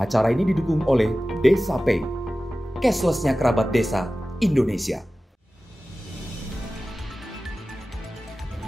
Acara ini didukung oleh Desa Pay, cashlessnya kerabat desa Indonesia.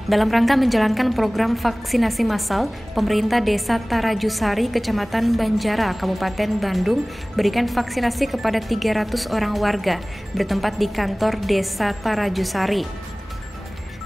Dalam rangka menjalankan program vaksinasi massal, pemerintah Desa Tarajusari, Kecamatan Banjara, Kabupaten Bandung, berikan vaksinasi kepada 300 orang warga bertempat di kantor Desa Tarajusari.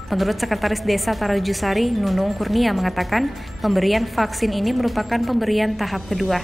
Menurut Sekretaris Desa Tarajusari, Nunung Kurnia mengatakan, pemberian vaksin ini merupakan pemberian tahap kedua,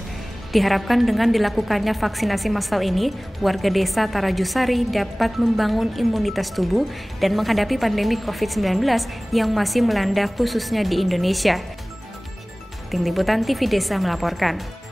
Diharapkan dengan dilakukannya vaksinasi massal ini, warga desa Tarajusari dapat membangun imunitas tubuh dan menghadapi pandemi COVID-19 yang masih melanda khususnya di Indonesia. Tim Liputan TV Desa melaporkan.